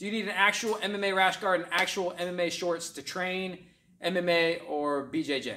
Do you need an actual MMA rash guard and actual MMA shorts to train MMA or BJJ?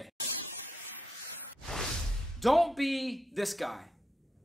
Don't be this guy.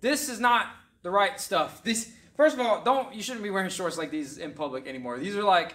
This is not the right stuff. This first of all, don't you shouldn't be wearing shorts like these in public anymore. These are like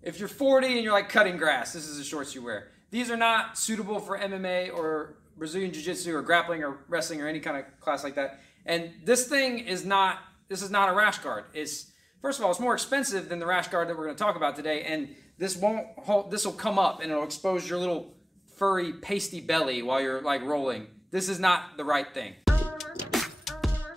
if you're 40 and you're like cutting grass, this is the shorts you wear. These are not suitable for MMA or Brazilian Jiu-Jitsu or grappling or wrestling or any kind of class like that. And this thing is not this is not a rash guard. It's first of all, it's more expensive than the rash guard that we're going to talk about today, and this won't hold. This will come up and it'll expose your little furry, pasty belly while you're like rolling. This is not the right thing.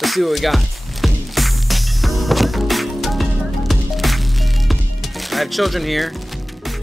Let's see what we got. I have children here,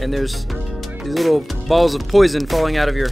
and there's these little balls of poison falling out of your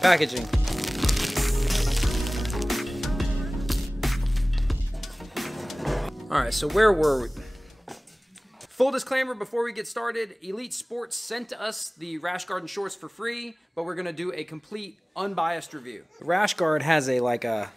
packaging. All right, so where were we? Full disclaimer before we get started, Elite Sports sent us the Rash Guard and shorts for free, but we're gonna do a complete unbiased review. Rash Guard has a like a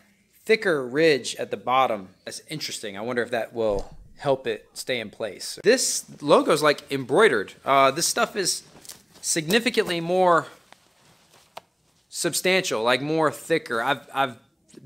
thicker ridge at the bottom. That's interesting. I wonder if that will help it stay in place. This logo is like embroidered. Uh, this stuff is significantly more substantial, like more thicker. I've, I've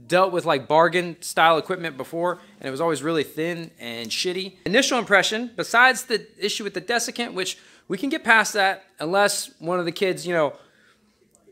dealt with like bargain style equipment before and it was always really thin and shitty. Initial impression, besides the issue with the desiccant, which we can get past that unless one of the kids, you know,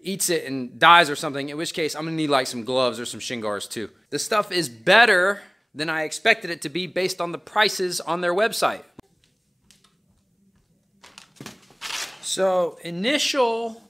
eats it and dies or something, in which case I'm gonna need like some gloves or some shin guards too. The stuff is better than I expected it to be based on the prices on their website. So initial,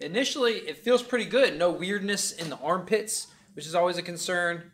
initially it feels pretty good. No weirdness in the armpits, which is always a concern.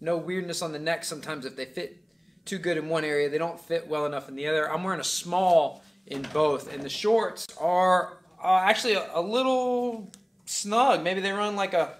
No weirdness on the neck. Sometimes if they fit too good in one area, they don't fit well enough in the other. I'm wearing a small in both, and the shorts are uh, actually a, a little snug. Maybe they run like a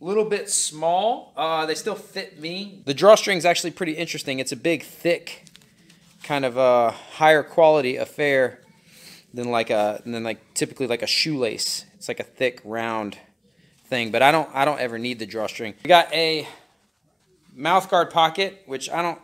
little bit small. Uh, they still fit me. The drawstring is actually pretty interesting. It's a big, thick, kind of a higher quality affair than like a than like typically like a shoelace. It's like a thick, round thing. But I don't I don't ever need the drawstring. We got a mouth guard pocket, which I don't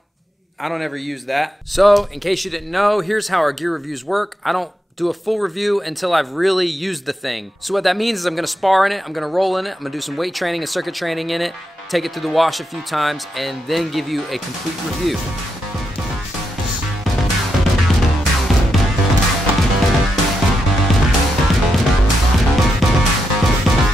I don't ever use that. So in case you didn't know, here's how our gear reviews work. I don't do a full review until I've really used the thing. So what that means is I'm gonna spar in it, I'm gonna roll in it, I'm gonna do some weight training and circuit training in it, take it through the wash a few times, and then give you a complete review.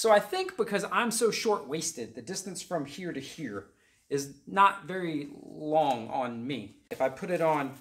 So I think because I'm so short-waisted, the distance from here to here is not very long on me. If I put it on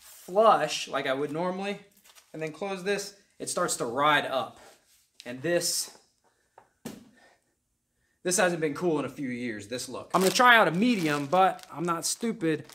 flush, like I would normally, and then close this, it starts to ride up. And this, this hasn't been cool in a few years, this look. I'm gonna try out a medium, but I'm not stupid.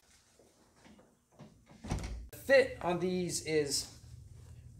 The fit on these is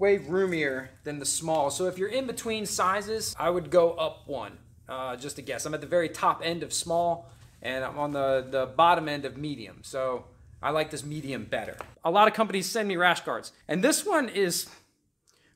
way roomier than the small. So if you're in between sizes, I would go up one, uh, just to guess. I'm at the very top end of small and I'm on the, the bottom end of medium. So I like this medium better. A lot of companies send me rash guards and this one is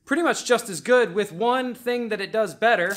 pretty much just as good with one thing that it does better.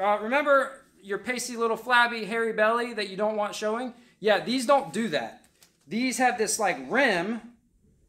Uh, remember your pasty little flabby hairy belly that you don't want showing? Yeah, these don't do that. These have this like rim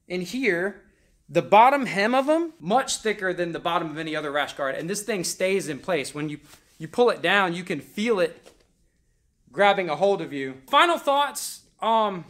in here the bottom hem of them, much thicker than the bottom of any other rash guard. And this thing stays in place. When you, you pull it down, you can feel it grabbing a hold of you. Final thoughts um,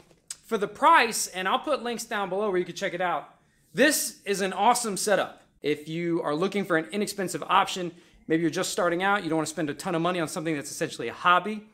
for the price, and I'll put links down below where you can check it out. This is an awesome setup. If you are looking for an inexpensive option, maybe you're just starting out, you don't want to spend a ton of money on something that's essentially a hobby.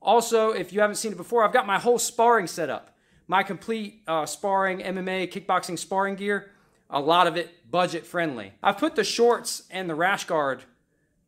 Also, if you haven't seen it before, I've got my whole sparring set up. My complete uh, sparring, MMA, kickboxing sparring gear, a lot of it budget friendly. I've put the shorts and the rash guard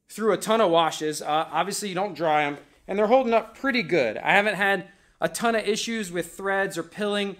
through a ton of washes. Uh, obviously, you don't dry them, and they're holding up pretty good. I haven't had a ton of issues with threads or pilling,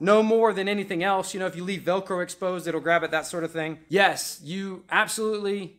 no more than anything else. You know, if you leave Velcro exposed, it'll grab it, that sort of thing. Yes, you absolutely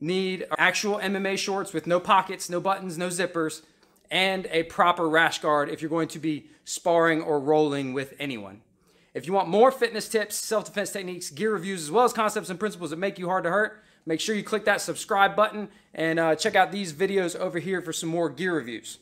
need actual MMA shorts with no pockets, no buttons, no zippers, and a proper rash guard if you're going to be sparring or rolling with anyone. If you want more fitness tips, self defense techniques, gear reviews, as well as concepts and principles that make you hard to hurt, make sure you click that subscribe button and uh, check out these videos over here for some more gear reviews.